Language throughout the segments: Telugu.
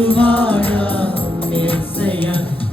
యేసువాడా యేసయ్య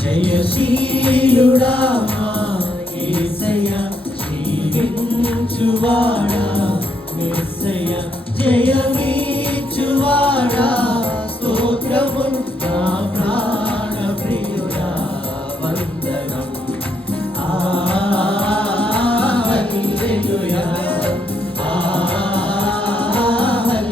జయశీలుడా యేసయ్య జీవించువాడా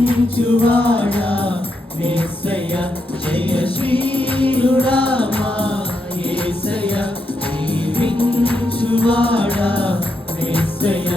జీవించువాడా మేసయ జయశీలుడామా ఏసయ జీవించువాడా మేసయ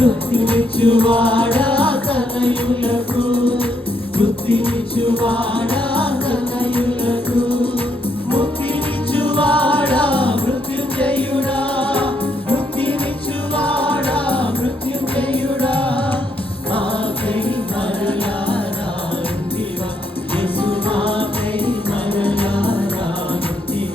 తృప్తినిచ్చువాడా తనయులకు? తృప్తినిచ్చువాడా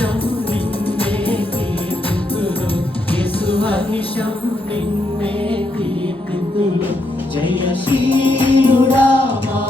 నిత్యం నిన్నే కీర్తింతులు యేసువ నిశం నిన్నే కీర్తింతులు జయ శ్రీయుడామా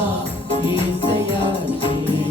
యేసయ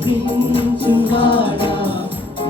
జీవించువాడా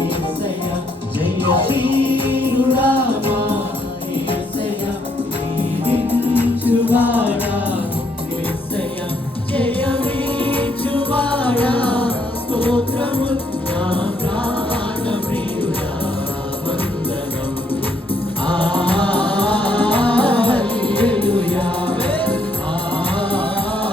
యేసయ జయ శ్రీయుడామా యేసయ జీవించువాడా యేసయ జయమించువాడా స్తోత్రము నా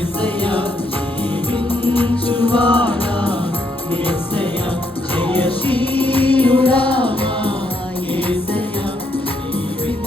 say I'm